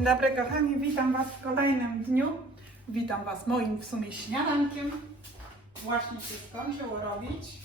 Dzień dobry kochani, witam Was w kolejnym dniu. Witam Was moim w sumie śniadankiem. Właśnie się skończyło robić.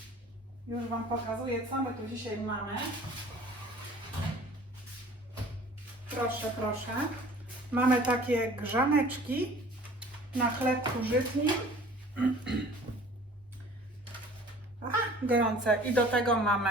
Już Wam pokazuję, co my tu dzisiaj mamy. Proszę, proszę. Mamy takie grzaneczki na chlebku żytnim. A, gorące. I do tego mamy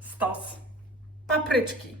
stos papryczki.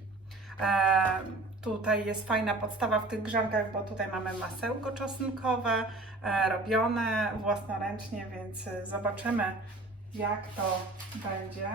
E, tutaj jest fajna podstawa w tych grzankach, bo tutaj mamy masełko czosnkowe e, robione własnoręcznie, więc e, zobaczymy jak to będzie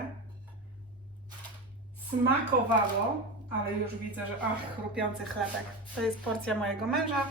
smakowało, ale już widzę, że ach, chrupiący chlebek. To jest porcja mojego męża,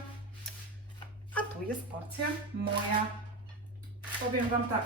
a tu jest porcja moja. Powiem Wam tak,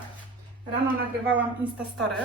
rano nagrywałam Instastory,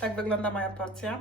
tak wygląda moja porcja.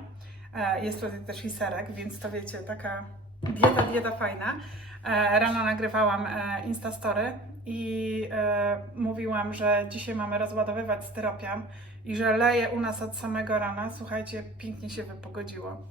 E, Jest tutaj też i serek, więc to wiecie, taka dieta, dieta fajna. E, Rano nagrywałam e, Instastory i e, mówiłam, że dzisiaj mamy rozładowywać styropian i że leje u nas od samego rana. Słuchajcie, pięknie się wypogodziło.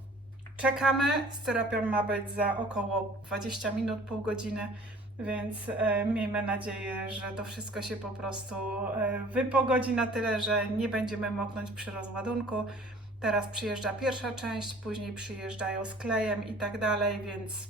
Czekamy, styropian ma być za około 20 minut, pół godziny, więc miejmy nadzieję, że to wszystko się po prostu wypogodzi na tyle, że nie będziemy moknąć przy rozładunku. Teraz przyjeżdża pierwsza część, później przyjeżdżają z klejem i tak dalej, więc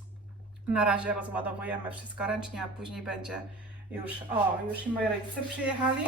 na razie rozładowujemy wszystko ręcznie, a później będzie już. O, już i moi rodzice przyjechali.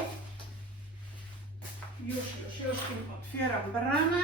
Już, już, już otwieram bramę.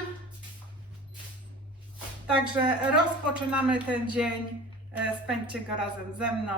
Także rozpoczynamy ten dzień. E, Spędźcie go razem ze mną.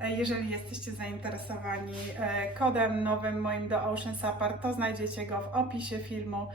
E, Jeżeli jesteście zainteresowani e, kodem nowym moim do Ocean Sapar, to znajdziecie go w opisie filmu.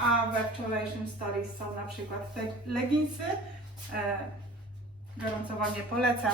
A we wczorajszym stories są na przykład te leginsy. Gorąco Wam je polecam.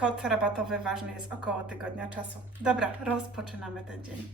Kod rabatowy ważny jest około tygodnia czasu. Dobra, rozpoczynamy ten dzień.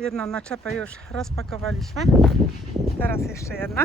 Jedną naczepę już rozpakowaliśmy. Teraz jeszcze jedna.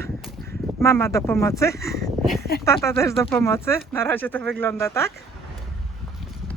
Mama do pomocy. Tata też do pomocy. Na razie to wygląda tak.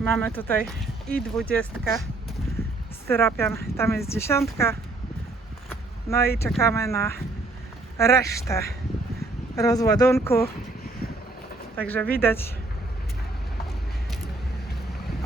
Mamy tutaj i dwudziestkę styropian, tam jest dziesiątka. No i czekamy na resztę rozładunku. Także widać.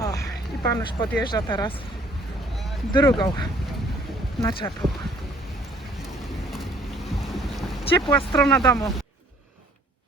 O, i pan już podjeżdża teraz drugą naczepą. Ciepła strona domu.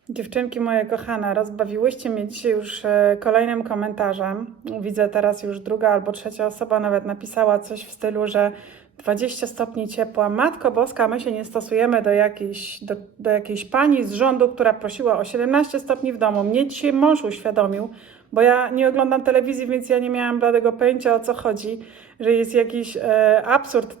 Dziewczynki moje kochane, rozbawiłyście mnie dzisiaj już e, kolejnym komentarzem. Widzę teraz już druga albo trzecia osoba nawet napisała coś w stylu, że 20 stopni ciepła. Matko Boska, my się nie stosujemy do jakiejś, do, do jakiejś pani z rządu, która prosiła o 17 stopni w domu. Mnie dzisiaj mąż uświadomił, bo ja nie oglądam telewizji, więc ja nie miałam bladego pojęcia o co chodzi, że jest jakiś e, absurd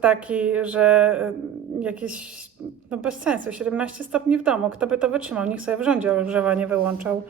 taki, że e, jakieś, no bez sensu, 17 stopni w domu, kto by to wytrzymał, niech sobie w rządzie ogrzewanie wyłączał.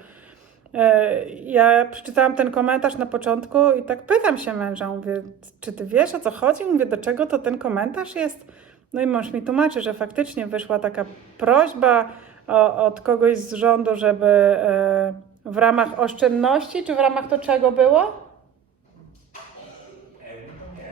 E, ja przeczytałam ten komentarz na początku i tak pytam się męża, mówię, czy ty wiesz o co chodzi? Mówię, do czego to ten komentarz jest? No i mąż mi tłumaczy, że faktycznie wyszła taka prośba o, od kogoś z rządu, żeby e, w ramach oszczędności, czy w ramach to czego było?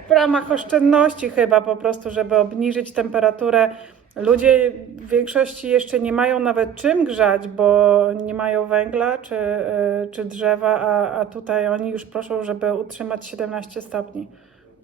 W ramach oszczędności chyba po prostu, żeby obniżyć temperaturę. Ludzie w większości jeszcze nie mają nawet czym grzać, bo nie mają węgla czy, y, czy drzewa, a, a tutaj oni już proszą, żeby utrzymać 17 stopni.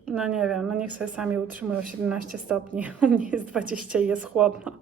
No nie wiem, no niech sobie sami utrzymują 17 stopni. U mnie jest 20 i jest chłodno.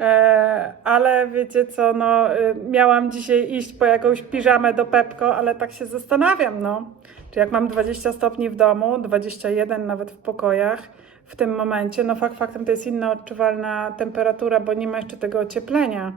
E, ale wiecie co, no y, miałam dzisiaj iść po jakąś piżamę do Pepko, ale tak się zastanawiam, no. Czy jak mam 20 stopni w domu, 21 nawet w pokojach w tym momencie, no fakt faktem to jest inna odczuwalna temperatura, bo nie ma jeszcze tego ocieplenia,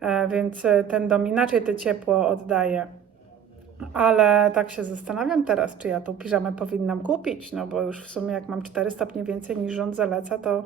e, więc e, ten dom inaczej to ciepło oddaje. Ale tak się zastanawiam teraz, czy ja tą piżamę powinnam kupić, no bo już w sumie jak mam 4 stopnie więcej niż rząd zaleca, to,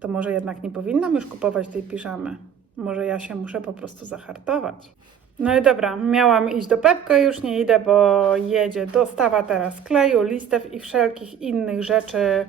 to może jednak nie powinnam już kupować tej piżamy. Może ja się muszę po prostu zahartować. No i dobra, miałam iść do Pepko, już nie idę, bo jedzie dostawa teraz kleju, listew i wszelkich innych rzeczy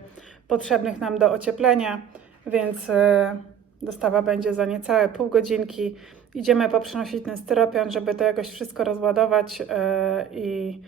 potrzebnych nam do ocieplenia, więc e, dostawa będzie za niecałe pół godzinki. Idziemy poprzynosić ten styropian, żeby to jakoś wszystko rozładować e, i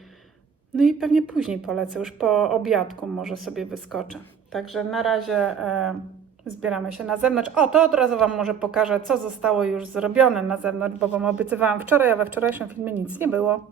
no i pewnie później polecę, już po obiadku może sobie wyskoczę. Także na razie e, Zbieramy się na zewnątrz. O, to od razu Wam może pokażę, co zostało już zrobione na zewnątrz, bo Wam obiecywałam wczoraj, a we wczorajszym filmie nic nie było.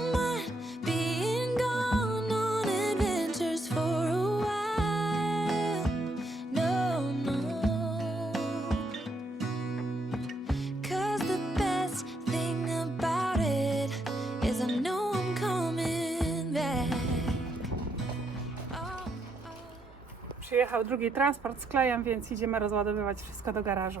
Przyjechał drugi transport z klejem, więc idziemy rozładowywać wszystko do garażu.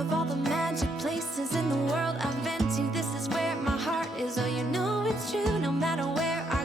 Of all the magic places in the world I've been to, this is where my heart is. Oh, you know it's true. No matter where I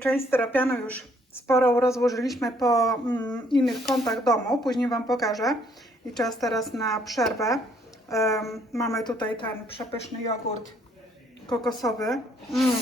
Część terapianu już sporo rozłożyliśmy po mm, innych kątach domu. Później Wam pokażę. I czas teraz na przerwę. Em, mamy tutaj ten przepyszny jogurt kokosowy. Mm.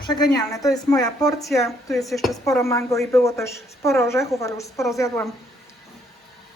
Przegenialny. To jest moja porcja. Tu jest jeszcze sporo mango i było też sporo orzechów, ale już sporo zjadłam.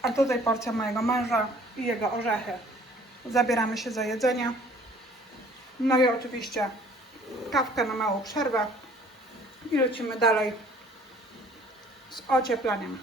A tutaj porcja mojego męża i jego orzechy. Zabieramy się za jedzenie. No i oczywiście kawkę na małą przerwę i lecimy dalej z ocieplaniem.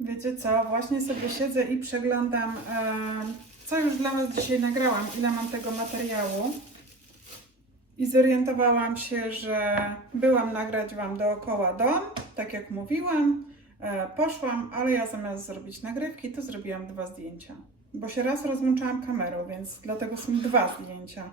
Wiecie co, właśnie sobie siedzę i przeglądam, e, co już dla Was dzisiaj nagrałam, ile mam tego materiału. I zorientowałam się, że byłam nagrać Wam dookoła dom, tak jak mówiłam. E, poszłam, ale ja zamiast zrobić nagrywki, to zrobiłam dwa zdjęcia. Bo się raz rozłączałam kamerą, więc dlatego są dwa zdjęcia.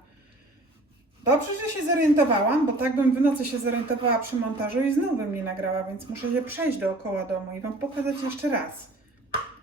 Dobrze, że się zorientowałam, bo tak bym w nocy się zorientowała przy montażu i znów bym nie nagrała, więc muszę się przejść dookoła domu i Wam pokazać jeszcze raz.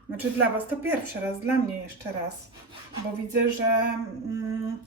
Znaczy dla Was to pierwszy raz, dla mnie jeszcze raz, bo widzę, że mm,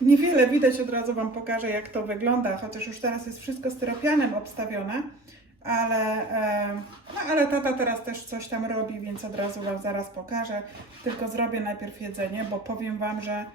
niewiele widać, od razu Wam pokażę jak to wygląda, chociaż już teraz jest wszystko styropianem obstawione, ale, e, no, ale tata teraz też coś tam robi, więc od razu Wam zaraz pokażę, tylko zrobię najpierw jedzenie, bo powiem Wam, że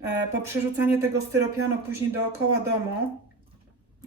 e, po przerzucaniu tego styropianu później dookoła domu,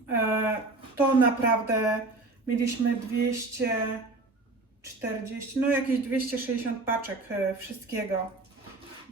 e, to naprawdę mieliśmy 240, no jakieś 260 paczek e, wszystkiego,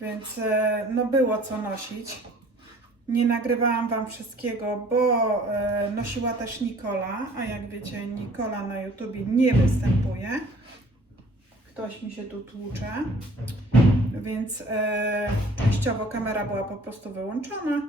więc no było co nosić. Nie nagrywałam Wam wszystkiego, bo nosiła też Nikola, a jak wiecie, Nikola na YouTubie nie występuje. Ktoś mi się tu tłucze, więc e, częściowo kamera była po prostu wyłączona,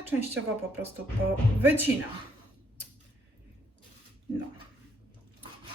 a częściowo po prostu wycina. No.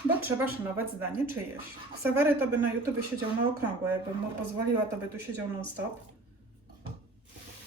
Bo trzeba szanować zdanie czyjeś. Ksawery to by na YouTube siedział na okrągło. Jakbym mu pozwoliła, to by tu siedział non-stop.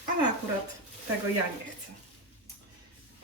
Ale akurat tego ja nie chcę.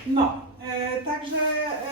No, e, także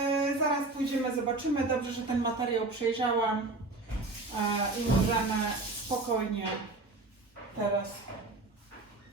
e, zaraz pójdziemy, zobaczymy. Dobrze, że ten materiał przejrzałam e, i możemy spokojnie teraz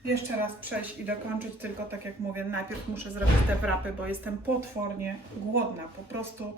jeszcze raz przejść i dokończyć. Tylko tak jak mówię, najpierw muszę zrobić te wrapy, bo jestem potwornie głodna. Po prostu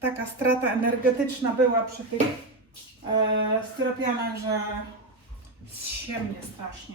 taka strata energetyczna była przy tych e, styropianach, że ziemnie strasznie.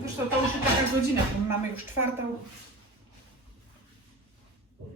Zresztą to już jest taka godzina, mamy już czwartą.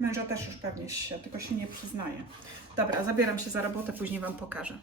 Męża też już pewnie się, tylko się nie przyznaje. Dobra, zabieram się za robotę, później Wam pokażę.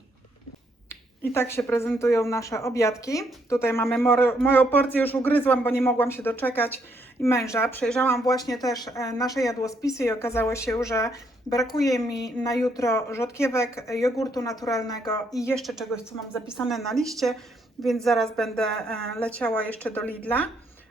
I tak się prezentują nasze obiadki. Tutaj mamy moją porcję już ugryzłam, bo nie mogłam się doczekać. i męża. Przejrzałam właśnie też e, nasze jadłospisy i okazało się, że brakuje mi na jutro rzodkiewek, jogurtu naturalnego i jeszcze czegoś, co mam zapisane na liście, więc zaraz będę e, leciała jeszcze do Lidla.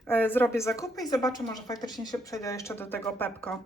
E, Zrobię zakupy i zobaczę, może faktycznie się przejdę jeszcze do tego Pepko.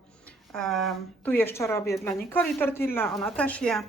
Tu jeszcze robię dla Nikoli tortilla, ona też je.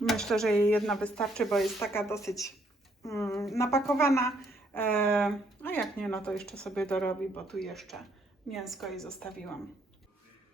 Myślę, że jej jedna wystarczy, bo jest taka dosyć mm, napakowana. E, a jak nie, no to jeszcze sobie dorobi, bo tu jeszcze mięsko jej zostawiłam.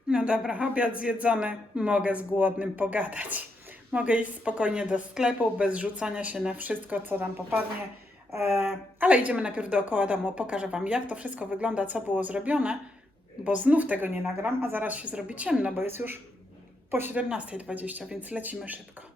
No dobra, obiad zjedzony. Mogę z głodnym pogadać. Mogę iść spokojnie do sklepu, bez rzucania się na wszystko, co tam popadnie. E, ale idziemy najpierw dookoła domu. Pokażę Wam, jak to wszystko wygląda, co było zrobione, bo znów tego nie nagram, a zaraz się zrobi ciemno, bo jest już po 17.20, więc lecimy szybko.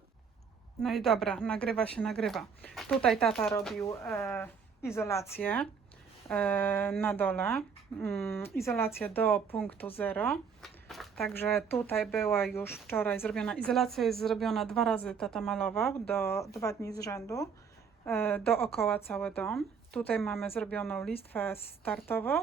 No i dobra, nagrywa się, nagrywa. Tutaj tata robił e, izolację e, na dole. Mm, do punktu zero. Także tutaj była już wczoraj zrobiona. Izolacja jest zrobiona dwa razy, tata malował, do dwa dni z rzędu. E, dookoła cały dom. Tutaj mamy zrobioną listwę startową.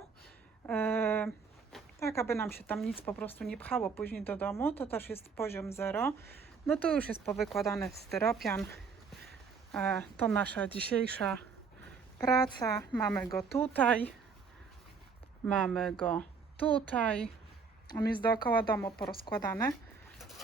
E, tak, aby nam się tam nic po prostu nie pchało później do domu. To też jest poziom zero. No tu już jest powykładany styropian. E, to nasza dzisiejsza praca. Mamy go tutaj. Mamy go tutaj. On jest dookoła domu porozkładany.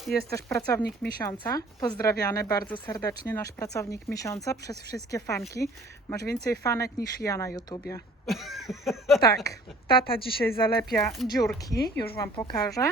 Jest też pracownik miesiąca. Pozdrawiany bardzo serdecznie, nasz pracownik miesiąca przez wszystkie fanki. Masz więcej fanek niż ja na YouTubie. Tak, tata dzisiaj zalepia dziurki, już Wam pokażę.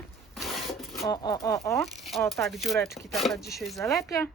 O, o, o, o, o tak, dziureczki tata dzisiaj zalepia.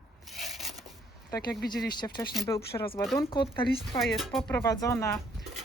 Tak jak widzieliście wcześniej, był przy rozładunku. Ta listwa jest poprowadzona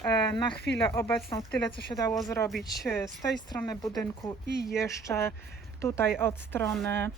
e, na chwilę obecną. Tyle, co się dało zrobić e, z tej strony budynku i jeszcze tutaj od strony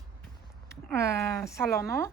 e, salonu.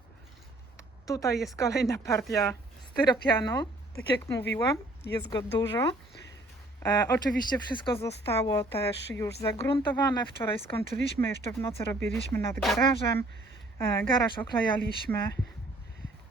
Tutaj jest kolejna partia styropianu. Tak jak mówiłam, jest go dużo. E, oczywiście wszystko zostało też już zagruntowane. Wczoraj skończyliśmy, jeszcze w nocy robiliśmy nad garażem. E, garaż oklejaliśmy.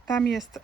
Tam jest y,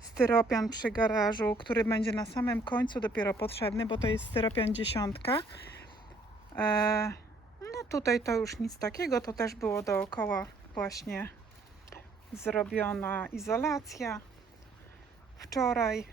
styropian przy garażu, który będzie na samym końcu dopiero potrzebny, bo to jest styropian dziesiątka. E, no tutaj to już nic takiego, to też było dookoła właśnie zrobiona izolacja wczoraj.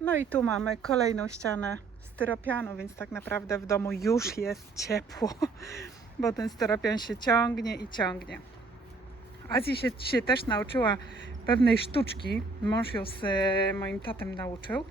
No i tu mamy kolejną ścianę styropianu, więc tak naprawdę w domu już jest ciepło, bo ten styropian się ciągnie i ciągnie. Azji się, się też nauczyła pewnej sztuczki. Mąż ją z e, moim tatem nauczył,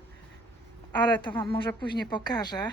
ale to Wam może później pokażę,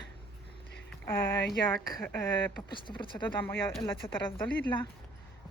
e, jak e, po prostu wrócę do domu. Ja lecę teraz do Lidla,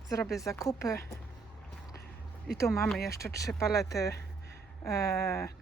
zrobię zakupy i tu mamy jeszcze trzy palety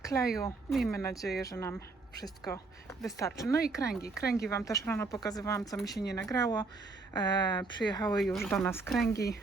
kleju. Miejmy nadzieję, że nam wszystko wystarczy. No i kręgi. Kręgi Wam też rano pokazywałam, co mi się nie nagrało. E, przyjechały już do nas kręgi.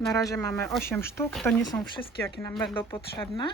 Na razie mamy 8 sztuk. To nie są wszystkie, jakie nam będą potrzebne,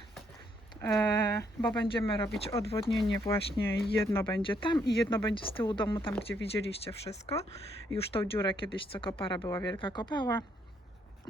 e, bo będziemy robić odwodnienie właśnie. Jedno będzie tam i jedno będzie z tyłu domu, tam gdzie widzieliście wszystko. Już tą dziurę kiedyś, co kopara była wielka kopała,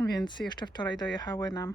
więc jeszcze wczoraj dojechały nam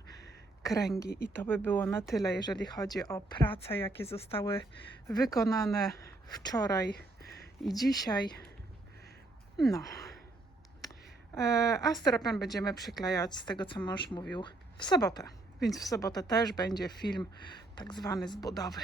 kręgi i to by było na tyle, jeżeli chodzi o prace, jakie zostały wykonane wczoraj i dzisiaj. No. E, A styropian będziemy przyklejać z tego, co mąż mówił, w sobotę. Więc w sobotę też będzie film tak zwany z budowy.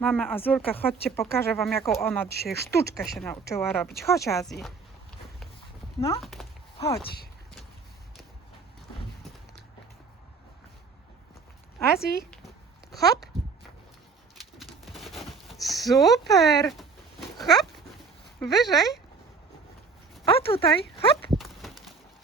Mamy Azulkę, chodźcie, pokażę Wam, jaką ona dzisiaj sztuczkę się nauczyła robić. Chodź, Azji. No, chodź. Azji, hop. Super. Hop. Wyżej. O, tutaj, hop.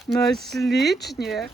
No ślicznie.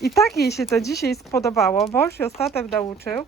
I tak jej się to dzisiaj spodobało. Mąż się ostatem nauczył.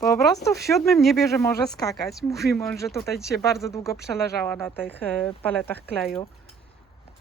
Po prostu w siódmym niebie, że może skakać. Mówi mąż, że tutaj dzisiaj bardzo długo przeleżała na tych e, paletach kleju.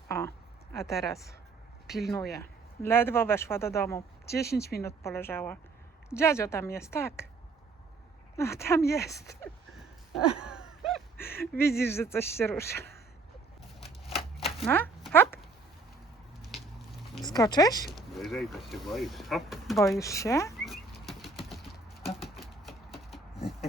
O, a teraz pilnuje. Ledwo weszła do domu. 10 minut poleżała. Dziadzio tam jest, tak. No, tam jest. Widzisz, że coś się rusza. No, hop. Skoczysz? Wyżej to się boisz. Hop. Boisz się?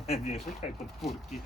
Nie szukaj podpórki.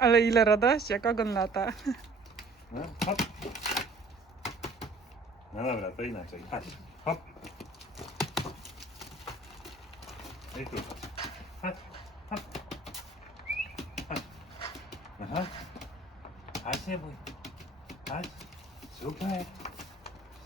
Ale ile radości, jak ogon lata. No, hop. No dobra, to inaczej. Chodź, hop. I tu. Chodź, hop. Chodź. Aha. Chodź, nie bój. Chodź. Super.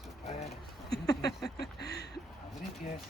Super. Dobry pies.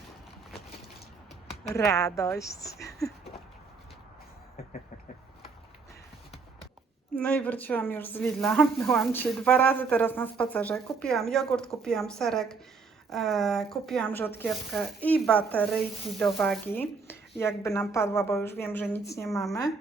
Radość. No i wróciłam już z Lidla. Byłam dzisiaj dwa razy teraz na spacerze. Kupiłam jogurt, kupiłam serek, kupiłam rzodkiewkę i bateryjki do wagi. Jakby nam padła, bo już wiem, że nic nie mamy.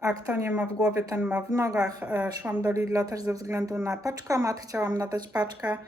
A kto nie ma w głowie, ten ma w nogach. E, szłam do Lidla też ze względu na paczkomat. Chciałam nadać paczkę.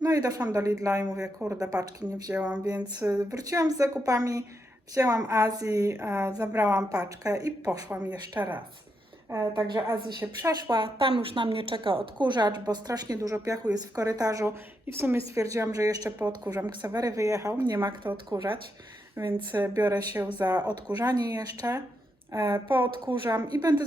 No i doszłam do Lidla i mówię, kurde, paczki nie wzięłam, więc y, wróciłam z zakupami, wzięłam Azji, e, zabrałam paczkę i poszłam jeszcze raz. E, Także Azji się przeszła, tam już na mnie czeka odkurzacz, bo strasznie dużo piachu jest w korytarzu i w sumie stwierdziłam, że jeszcze poodkurzam. Ksawery wyjechał, nie ma kto odkurzać, więc e, biorę się za odkurzanie jeszcze. E, Poodkurzam i będę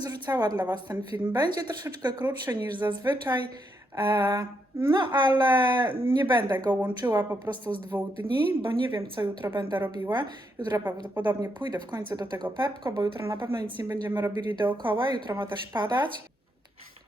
zrzucała dla Was ten film. Będzie troszeczkę krótszy niż zazwyczaj, no ale nie będę go łączyła po prostu z dwóch dni, bo nie wiem, co jutro będę robiła. Jutro prawdopodobnie pójdę w końcu do tego Pepko, bo jutro na pewno nic nie będziemy robili dookoła. Jutro ma też padać.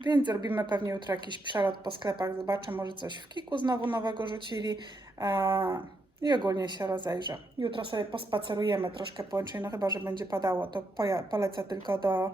Więc zrobimy pewnie jutro jakiś przelot po sklepach. Zobaczę, może coś w Kiku znowu nowego rzucili. E, I ogólnie się rozejrzę. Jutro sobie pospacerujemy troszkę po no chyba, że będzie padało, to polecę tylko do,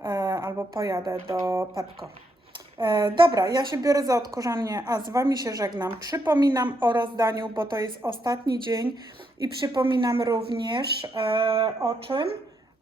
e, albo pojadę do Pepko. E, dobra, ja się biorę za odkurzanie, a z Wami się żegnam. Przypominam o rozdaniu, bo to jest ostatni dzień i przypominam również e, o czym?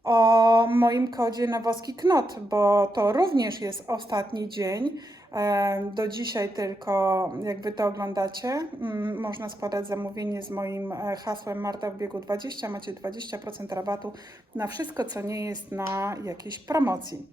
O moim kodzie na woski knot, bo to również jest ostatni dzień. E, Do dzisiaj tylko, jak Wy to oglądacie, mm, można składać zamówienie z moim hasłem Marta w biegu 20. Macie 20% rabatu na wszystko, co nie jest na jakiejś promocji.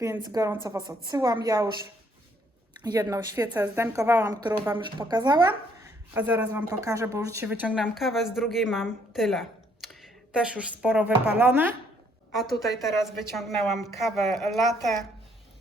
Więc gorąco Was odsyłam. Ja już jedną świecę zdenkowałam, którą Wam już pokazałam, a zaraz Wam pokażę, bo już dzisiaj wyciągnęłam kawę, z drugiej mam tyle. Też już sporo wypalone. A tutaj teraz wyciągnęłam kawę latte.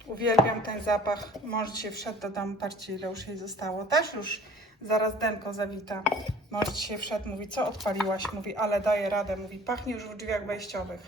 Uwielbiam ten zapach. Dzisiaj wszedł do domu, patrzcie ile już jej zostało. Też już zaraz denko zawita. Mąż dzisiaj wszedł, mówi co odpaliłaś? Mówi, ale daję radę. Mówi, pachnie już w drzwiach wejściowych.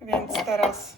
Więc teraz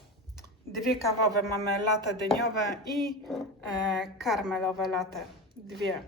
dwie kawowe mamy latte dyniowe i e, karmelowe latte. Dwie.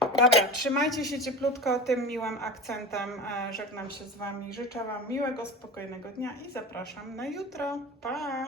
Dobra, trzymajcie się cieplutko tym miłym akcentem. E, żegnam się z Wami. Życzę Wam miłego, spokojnego dnia i zapraszam na jutro. Pa!